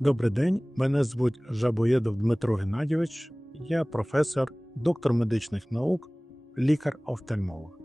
Добрий день, мене звуть Жабоєдов Дмитро Геннадійович. Я професор, доктор медичних наук, лікар-офтальмолог.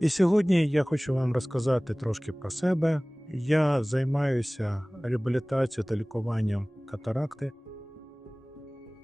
І сьогодні я хочу вам розказати трошки про себе. Я займаюся реабілітацією та лікуванням катаракти.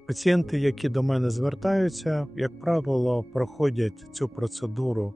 Пацієнти, які до мене звертаються, як правило, проходять цю процедуру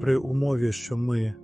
при умові, що ми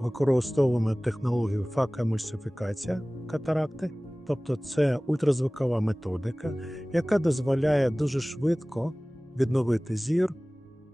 використовуємо технологію факоемульсифікація катаракти, тобто це ультразвукова методика, яка дозволяє дуже швидко відновити зір.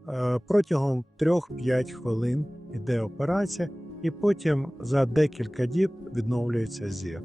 Е, Протягом 3-5 хвилин йде операція, і потім за декілька діб відновлюється зір.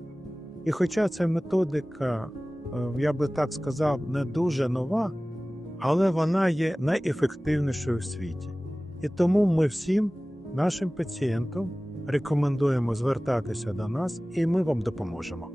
І хоча ця методика, е, я би так сказав, не дуже нова, але вона є найефективнішою в світі. І тому ми всім нашим пацієнтам рекомендуємо звертатися до нас, і ми вам допоможемо.